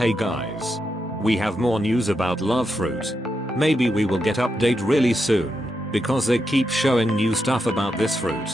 Hey guys. We have more news about love fruit. Maybe we will get update really soon, because they keep showing new stuff about this fruit.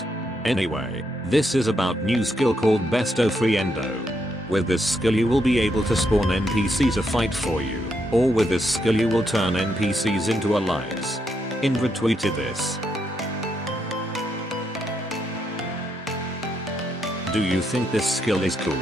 Anyway, this is about new skill called Besto Friendo. With this skill you will be able to spawn NPC to fight for you, or with this skill you will turn NPCs into allies. Indra tweeted this. Do you think this skill is cool?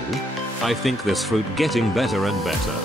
I think this fruit getting better and better.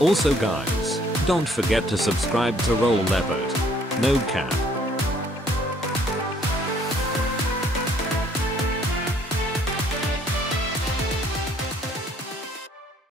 Also guys, don't forget to subscribe to Roll Leopard. No cap.